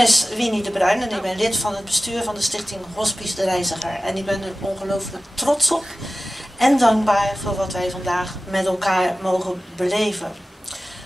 is Winnie de Bruin en ik ben lid van het bestuur van de stichting Hospice de Reiziger. En ik ben er ongelooflijk trots op en dankbaar voor wat wij vandaag met elkaar mogen beleven.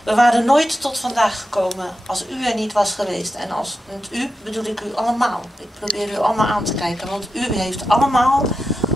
We waren nooit tot vandaag gekomen als u er niet was geweest. En als u bedoel ik u allemaal. Ik probeer u allemaal aan te kijken, want u heeft allemaal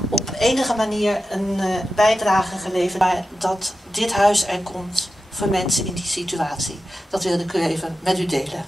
op enige manier een uh, bijdrage geleverd naar dat dit huis er komt voor mensen in die situatie. Dat wilde ik u even met u delen.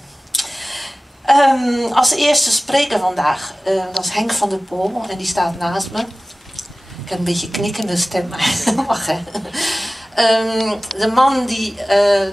Um, als eerste spreker vandaag, uh, dat is Henk van der Pol en die staat naast me. Ik heb een beetje knikkende stem, maar mag hè. Um, de man die uh,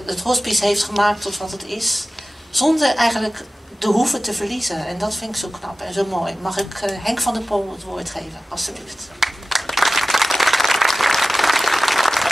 het hospice heeft gemaakt tot wat het is, zonder eigenlijk de hoeven te verliezen. En dat vind ik zo knap en zo mooi. Mag ik uh, Henk van der Pol het woord geven, alstublieft.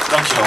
Dankjewel.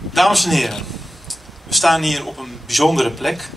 Dames en heren, staan hier op een bijzondere plek.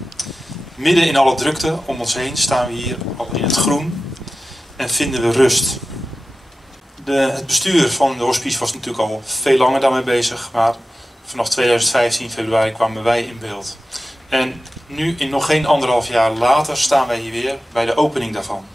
Midden in alle drukte om ons heen staan we hier al in het groen en vinden we rust. De, het bestuur van de hospice was natuurlijk al veel langer daarmee bezig, maar vanaf 2015 februari kwamen wij in beeld. En nu, in nog geen anderhalf jaar later, staan wij hier weer bij de opening daarvan.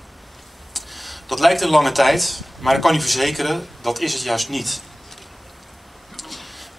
Dat lijkt een lange tijd, maar ik kan u verzekeren, dat is het juist niet.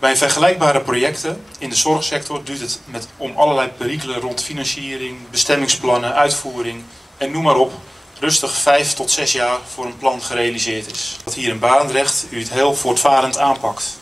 Bij vergelijkbare projecten in de zorgsector duurt het met, om allerlei perikelen rond financiering, bestemmingsplannen, uitvoering en noem maar op, rustig vijf tot zes jaar voor een plan gerealiseerd is. Dat hier in Barendrecht u het heel voortvarend aanpakt.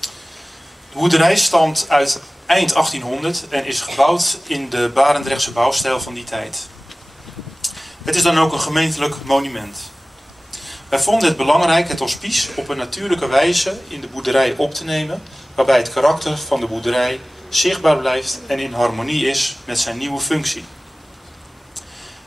De boerderij stamt uit eind 1800 en is gebouwd in de Barendrechtse bouwstijl van die tijd. Het is dan ook een gemeentelijk monument. Wij vonden het belangrijk het hospice op een natuurlijke wijze in de boerderij op te nemen, waarbij het karakter van de boerderij zichtbaar blijft en in harmonie is met zijn nieuwe functie.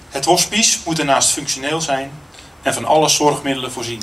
Het hospice moet daarnaast functioneel zijn en van alle zorgmiddelen voorzien.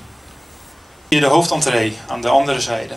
Hier de hoofdentree aan de andere zijde.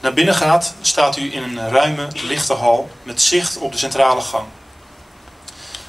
Naar binnen gaat staat u in een ruime, lichte hal met zicht op de centrale gang.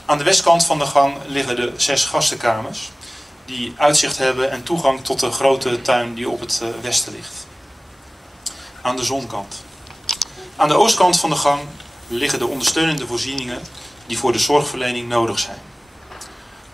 Aan de westkant van de gang liggen de zes gastenkamers die uitzicht hebben en toegang tot de grote tuin die op het westen ligt. Aan de zonkant. Aan de oostkant van de gang liggen de ondersteunende voorzieningen die voor de zorgverlening nodig zijn.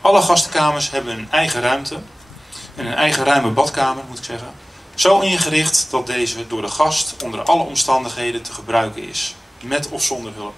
Alle gastenkamers hebben een eigen ruimte en een eigen ruime badkamer, moet ik zeggen. Zo ingericht dat deze door de gast onder alle omstandigheden te gebruiken is, met of zonder hulp.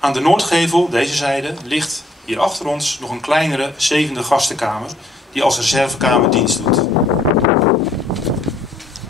Aan de noordgevel, deze zijde, ligt hier achter ons nog een kleinere zevende gastenkamer die als reservekamer dienst doet.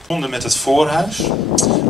Onder met het voorhuis.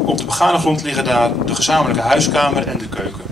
Op de begane grond liggen daar de gezamenlijke huiskamer en de keuken.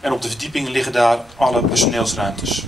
En op de verdieping liggen daar alle personeelsruimtes.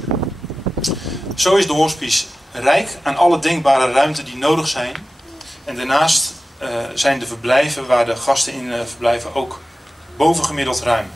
Zo is de hospice rijk aan alle denkbare ruimten die nodig zijn. En daarnaast uh, zijn de verblijven waar de gasten in uh, verblijven ook bovengemiddeld ruim.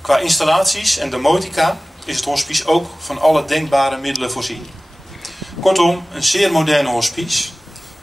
Qua installaties en domotica is het hospice ook van alle denkbare middelen voorzien. Kortom, een zeer moderne hospice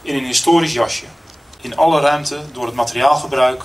in een historisch jasje. In alle ruimte door het materiaalgebruik,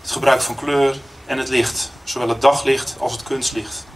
het gebruik van kleur en het licht. Zowel het daglicht als het kunstlicht.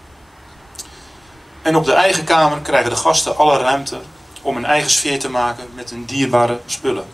En op de eigen kamer krijgen de gasten alle ruimte om een eigen sfeer te maken met hun dierbare spullen.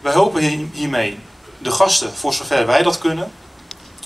Wij hopen hiermee de gasten, voor zover wij dat kunnen,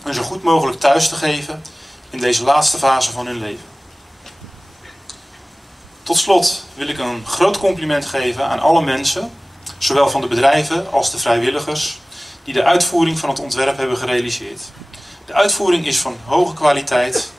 een zo goed mogelijk thuis te geven in deze laatste fase van hun leven. Tot slot wil ik een groot compliment geven aan alle mensen, zowel van de bedrijven als de vrijwilligers, die de uitvoering van het ontwerp hebben gerealiseerd. De uitvoering is van hoge kwaliteit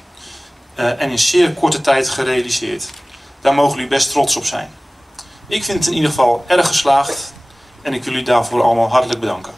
uh, en in zeer korte tijd gerealiseerd. Daar mogen jullie best trots op zijn. Ik vind het in ieder geval erg geslaagd en ik wil jullie daarvoor allemaal hartelijk bedanken.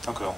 Dank u wel.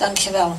Dankjewel.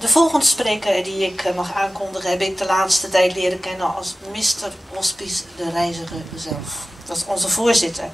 De volgende spreker die ik mag aankondigen heb ik de laatste tijd leren kennen als Mr. Hospice de Reiziger zelf. Dat is onze voorzitter.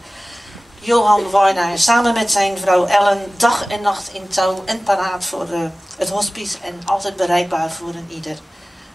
Johan Warnaar samen met zijn vrouw Ellen dag en nacht in touw en paraat voor uh, het hospice en altijd bereikbaar voor een ieder.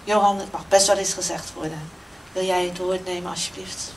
Johan, het mag best wel eens gezegd worden. Wil jij het woord nemen alsjeblieft?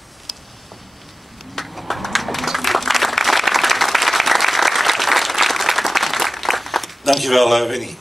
Dankjewel uh, Winnie.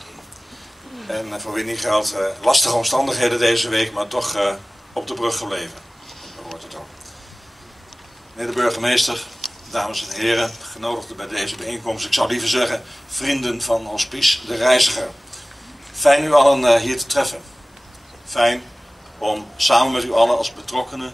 En uh, voor Winnie geldt uh, lastige omstandigheden deze week, maar toch op de brug gebleven. Zo hoort het ook. Meneer de burgemeester, dames en heren, genodigden bij deze bijeenkomst. Ik zou liever zeggen, vrienden van Hospice, de reiziger. Fijn u allen eh, hier te treffen. Fijn om samen met u allen als betrokkenen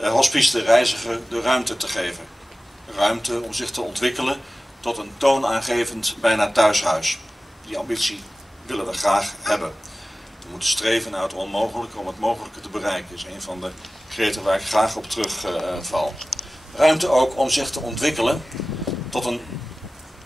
Hospice, de reiziger, de ruimte te geven. Ruimte om zich te ontwikkelen tot een toonaangevend bijna thuishuis. Die ambitie willen we graag hebben. We moeten streven naar het onmogelijke om het mogelijke te bereiken. is een van de kreten waar ik graag op terugval. Uh, Ruimte ook om zich te ontwikkelen tot een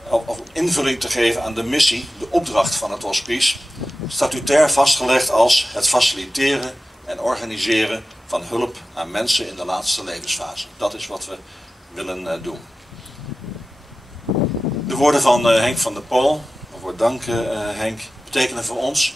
of invulling te geven aan de missie, de opdracht van het hospice, statutair vastgelegd als het faciliteren en organiseren van hulp aan mensen in de laatste levensfase. Dat is wat we willen uh, doen. De woorden van uh, Henk van der Pool, waarvoor dank uh, Henk, betekenen voor ons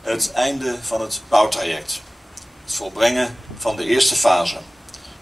het einde van het bouwtraject. Het volbrengen van de eerste fase.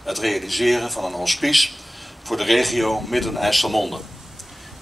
Het realiseren van een hospice voor de regio Midden-IJsselmonde.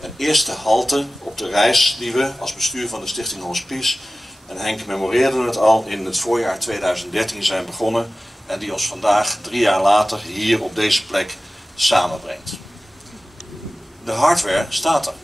Een eerste halte op de reis die we als bestuur van de Stichting Hospice, en Henk memoreerde het al, in het voorjaar 2013 zijn begonnen en die ons vandaag, drie jaar later, hier op deze plek samenbrengt. De hardware staat er.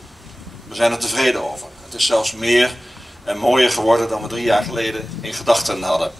We zijn er tevreden over. Is zelfs meer en mooier geworden dan we drie jaar geleden in gedachten hadden.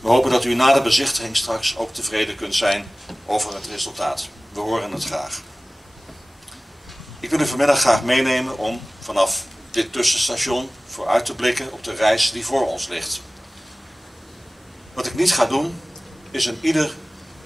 We hopen dat u na de bezichtiging straks ook tevreden kunt zijn over het resultaat. We horen het graag. Ik wil u vanmiddag graag meenemen om vanaf dit tussenstation vooruit te blikken op de reis die voor ons ligt. Wat ik niet ga doen, is een ieder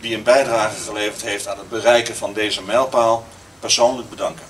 die een bijdrage geleverd heeft aan het bereiken van deze mijlpaal persoonlijk bedanken.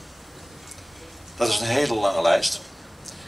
Dat is een hele lange lijst,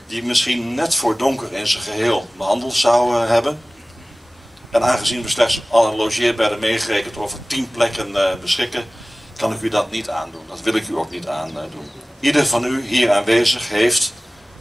die misschien net voor donker in zijn geheel behandeld zou uh, hebben. En aangezien we slechts alle logeerbedden meegerekend over tien plekken uh, beschikken, kan ik u dat niet aandoen. Dat wil ik u ook niet aandoen. Ieder van u hier aanwezig heeft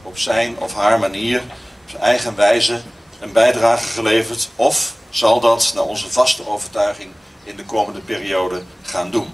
op zijn of haar manier, op zijn eigen wijze, een bijdrage geleverd of zal dat naar onze vaste overtuiging in de komende periode gaan doen.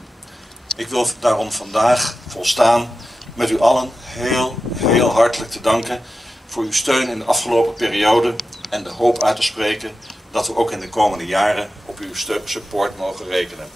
Ik wil daarom vandaag volstaan met u allen heel, heel hartelijk te danken voor uw steun in de afgelopen periode en de hoop uit te spreken dat we ook in de komende jaren op uw support mogen rekenen.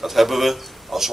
Dat hebben we als 100%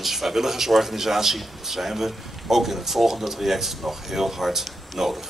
vrijwilligersorganisatie, dat zijn we, ook in het volgende traject nog heel hard nodig.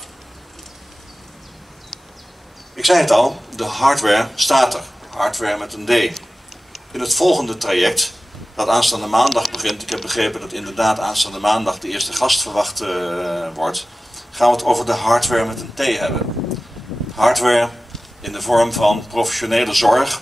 Ik zei het al, de hardware staat er. Hardware met een D. In het volgende traject, dat aanstaande maandag begint, ik heb begrepen dat inderdaad aanstaande maandag de eerste gast verwacht uh, wordt, gaan we het over de hardware met een T hebben. Hardware in de vorm van professionele zorg,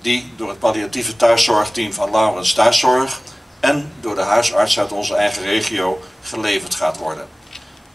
die door het palliatieve thuiszorgteam van Laurens Thuiszorg en door de huisarts uit onze eigen regio geleverd gaat worden.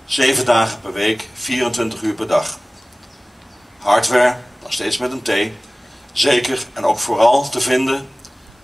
Zeven dagen per week, 24 uur per dag. Hardware, nog steeds met een T, zeker en ook vooral te vinden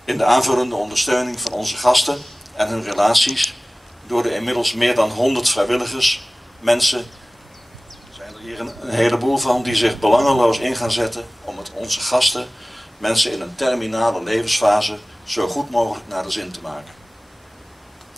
in de aanvullende ondersteuning van onze gasten en hun relaties door de inmiddels meer dan 100 vrijwilligers, mensen, zijn er hier een, een heleboel van, die zich belangeloos in gaan zetten om het onze gasten, mensen in een terminale levensfase, zo goed mogelijk naar de zin te maken.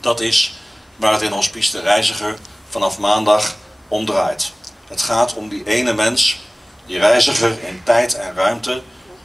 Dat is waar het in Hospice de Reiziger vanaf maandag om draait. Het gaat om die ene mens, die reiziger in tijd en ruimte,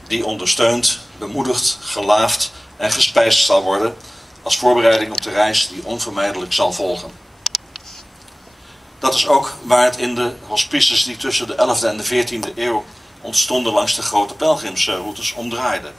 die ondersteund, bemoedigd, gelaafd en gespijsd zal worden als voorbereiding op de reis die onvermijdelijk zal volgen. Dat is ook waar het in de hospices die tussen de 11e en de 14e eeuw ontstonden langs de grote pelgrimsroutes om draaide.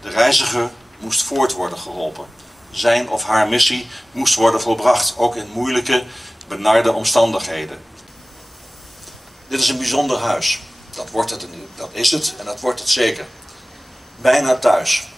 De reiziger moest voort worden geholpen. Zijn of haar missie moest worden volbracht, ook in moeilijke, benarde omstandigheden. Dit is een bijzonder huis. Dat, wordt het, dat is het en dat wordt het zeker. Bijna thuis.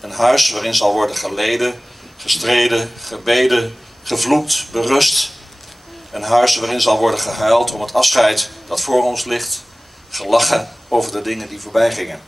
Een huis waarin zal worden geleden, gestreden, gebeden, gevloekt, berust. Een huis waarin zal worden gehuild om het afscheid dat voor ons ligt, gelachen over de dingen die voorbij gingen.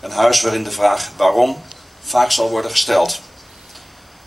Een huis waarin de vraag waarom vaak zal worden gesteld.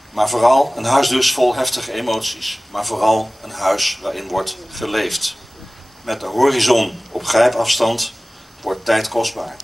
Maar vooral een huis dus vol heftige emoties. Maar vooral een huis waarin wordt geleefd. Met de horizon op grijpafstand wordt tijd kostbaar.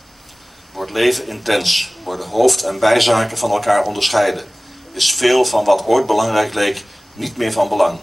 Wordt leven intens. Worden hoofd- en bijzaken van elkaar onderscheiden. Is veel van wat ooit belangrijk leek niet meer van belang.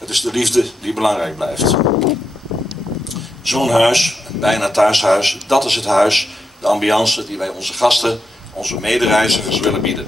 Het is de liefde die belangrijk blijft. Zo'n huis, een bijna thuishuis, dat is het huis, de ambiance die wij onze gasten, onze medereizigers willen bieden.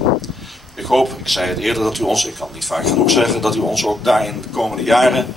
Ik hoop, ik zei het eerder, dat u ons, ik kan niet vaak genoeg zeggen, dat u ons ook daarin de komende jaren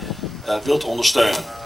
uh, wilt ondersteunen.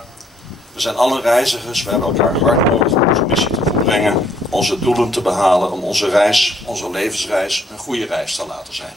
We zijn alle reizigers, we hebben elkaar hard nodig om onze missie te volbrengen, onze doelen te behalen, om onze reis, onze levensreis, een goede reis te laten zijn.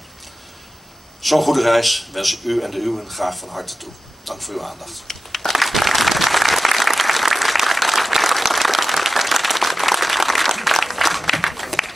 Zo'n goede reis wens ik u en de uwen graag van harte toe. Dank voor uw aandacht.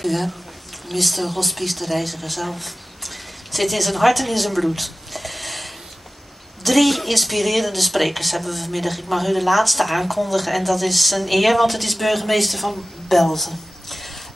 Ja, Mr. Hospice, de reiziger zelf. Zit in zijn hart en in zijn bloed. Drie inspirerende sprekers hebben we vanmiddag. Ik mag u de laatste aankondigen en dat is een eer, want het is burgemeester van Belzen.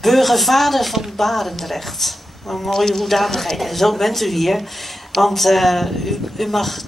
Burgervader van Barendrecht. Een mooie hoedanigheid. En zo bent u hier. Want uh, u, u, mag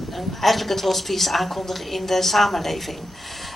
eigenlijk het hospice aankondigen in de samenleving.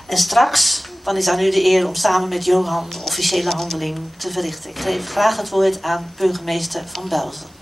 En straks, dan is aan u de eer om samen met Johan de officiële handeling te verrichten. Ik geef graag het woord aan burgemeester van Belzen.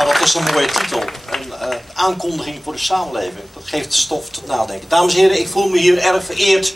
Ja, dat is een mooie titel. Een uh, aankondiging voor de samenleving. Dat geeft stof tot nadenken. Dames en heren, ik voel me hier erg vereerd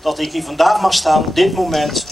dat ik hier vandaag mag staan, dit moment,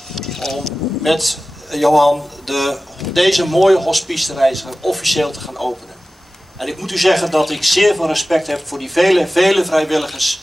om met Johan de, deze mooie hospice-reiziger officieel te gaan openen. En ik moet u zeggen dat ik zeer veel respect heb voor die vele, vele vrijwilligers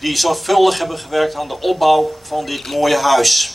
die zorgvuldig hebben gewerkt aan de opbouw van dit mooie huis.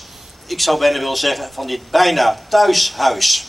Ik zou bijna willen zeggen van dit bijna thuishuis.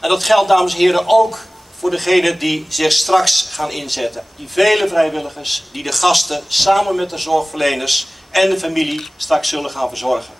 En dat geldt, dames en heren, ook voor degenen die zich straks gaan inzetten. Die vele vrijwilligers die de gasten samen met de zorgverleners en de familie straks zullen gaan verzorgen.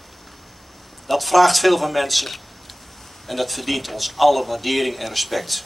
Dat vraagt veel van mensen en dat verdient ons alle waardering en respect.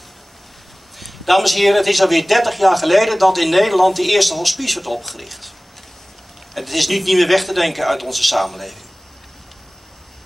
Dames en heren, het is alweer 30 jaar geleden dat in Nederland de eerste hospice werd opgericht. En het is niet, niet meer weg te denken uit onze samenleving.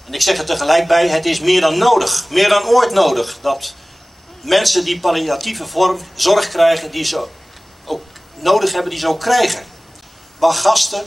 En ik zeg er tegelijk bij, het is meer dan nodig, meer dan ooit nodig, dat mensen die palliatieve vorm, zorg krijgen, die ze ook nodig hebben, die ze ook krijgen. Waar gasten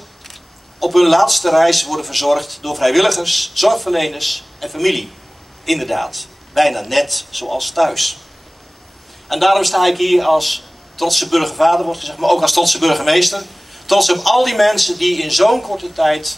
op hun laatste reis worden verzorgd door vrijwilligers, zorgverleners en familie. Inderdaad, bijna net zoals thuis. En daarom sta ik hier als trotse burgervader, wordt gezegd, maar ook als trotse burgemeester. Trots op al die mensen die in zo'n korte tijd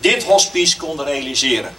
dit hospice konden realiseren.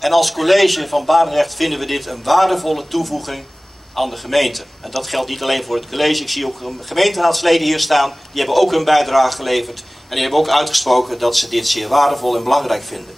En als college van Barendrecht vinden we dit een waardevolle toevoeging aan de gemeente. En dat geldt niet alleen voor het college. Ik zie ook gemeenteraadsleden hier staan. Die hebben ook hun bijdrage geleverd. En die hebben ook uitgesproken dat ze dit zeer waardevol en belangrijk vinden.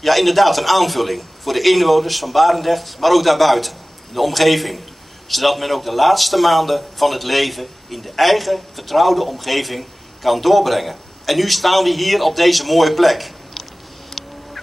Ja, inderdaad, een aanvulling voor de inwoners van Barendrecht, maar ook daarbuiten, de omgeving. Zodat men ook de laatste maanden van het leven in de eigen vertrouwde omgeving kan doorbrengen. En nu staan we hier op deze mooie plek.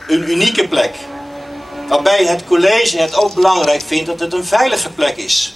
Een unieke plek. Waarbij het college het ook belangrijk vindt dat het een veilige plek is.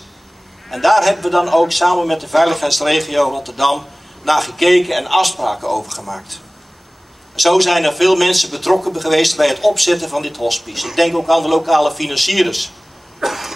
En daar hebben we dan ook samen met de veiligheidsregio Rotterdam naar gekeken en afspraken over gemaakt. Zo zijn er veel mensen betrokken geweest bij het opzetten van dit hospice. Ik denk ook aan de lokale financiers.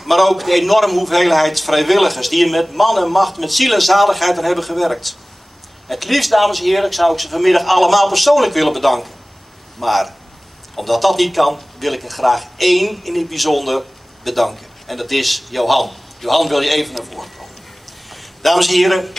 Maar ook de enorme hoeveelheid vrijwilligers die er met man en macht, met ziel en zaligheid aan hebben gewerkt. Het liefst, dames en heren, zou ik ze vanmiddag allemaal persoonlijk willen bedanken. Maar omdat dat niet kan, wil ik er graag één in het bijzonder bedanken. En dat is Johan. Johan, wil je even naar voren komen? Dames en heren,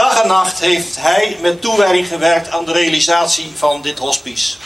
Dag en nacht heeft hij met toewijding gewerkt aan de realisatie van dit hospice.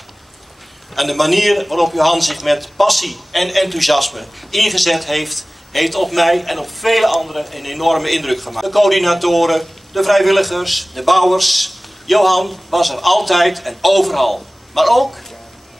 En de manier waarop Johan zich met passie en enthousiasme ingezet heeft, heeft op mij en op vele anderen een enorme indruk gemaakt. De coördinatoren, de vrijwilligers, de bouwers. Johan was er altijd en overal. Maar ook,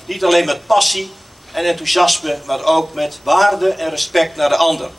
niet alleen met passie en enthousiasme, maar ook met waarde en respect naar de ander.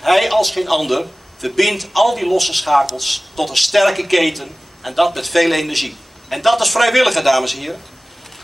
Hij als geen ander verbindt al die losse schakels tot een sterke keten en dat met veel energie. En dat is vrijwillige, dames en heren.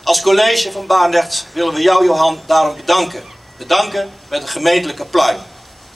Als college van Baanrecht willen we jou, Johan, daarom bedanken. Bedanken met een gemeentelijke pluim.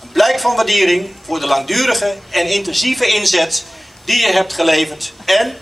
Een blijk van waardering voor de langdurige en intensieve inzet die je hebt geleverd en,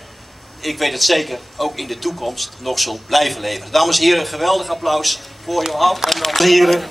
ik weet het zeker, ook in de toekomst nog zult blijven leveren. Dames en heren, een geweldig applaus voor Johan. En en heren,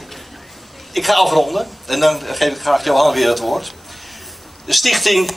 ik ga afronden en dan geef ik graag Johan weer het woord. De stichting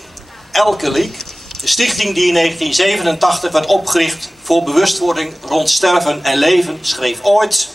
Elke Leek, de stichting die in 1987 werd opgericht voor bewustwording rond sterven en leven, schreef ooit,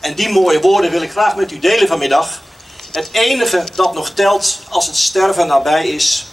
en die mooie woorden wil ik graag met u delen vanmiddag. Het enige dat nog telt als het sterven nabij is,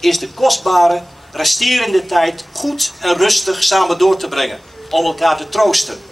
is de kostbare, resterende tijd goed en rustig samen door te brengen. Om elkaar te troosten.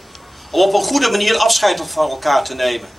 Om op een goede manier afscheid van elkaar te nemen.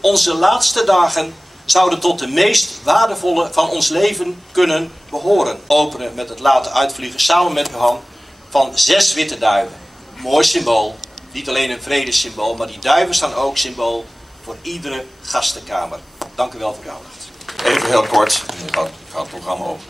Onze laatste dagen zouden tot de meest waardevolle van ons leven kunnen behoren. Openen met het laten uitvliegen samen met Johan van zes witte duiven. Mooi symbool. Niet alleen een vredessymbool, maar die duiven staan ook symbool voor iedere gastenkamer. Dank u wel voor uw aandacht. Even heel kort, ik ga, het programma op.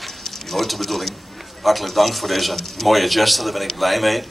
Nooit de bedoeling. Hartelijk dank voor deze mooie geste, daar ben ik blij mee.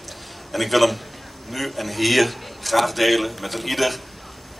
En ik wil hem nu en hier graag delen met een ieder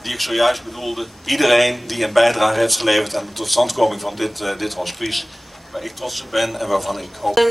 die ik zojuist bedoelde. Iedereen die een bijdrage heeft geleverd aan de totstandkoming van dit, uh, dit hospice. Waar ik trots op ben en waarvan ik hoop... Um,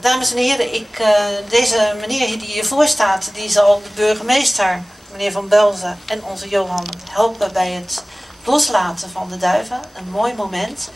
dames en heren, ik, uh, deze meneer die hiervoor staat, die zal de burgemeester, meneer Van Belzen en onze Johan helpen bij het loslaten van de duiven. Een mooi moment.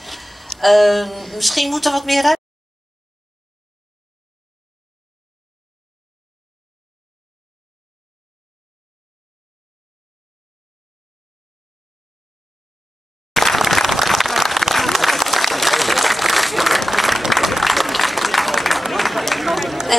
Uh, misschien moet er wat meer uit.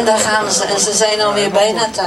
Daar gaan ze. En ze zijn alweer bijna thuis.